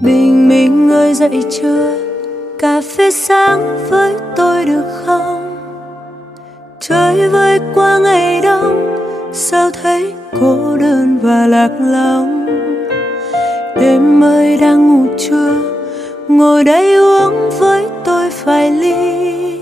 bình minh ơi dậy chưa? Cà phê sáng với tôi được không? Trời vơi qua ngày đông, sao thấy cô đơn và lạc lõng? Đêm ơi đang ngủ chưa ngồi đây uống với tôi vài ly.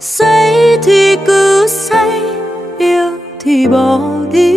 Say thì cứ say, yêu thì bỏ đi.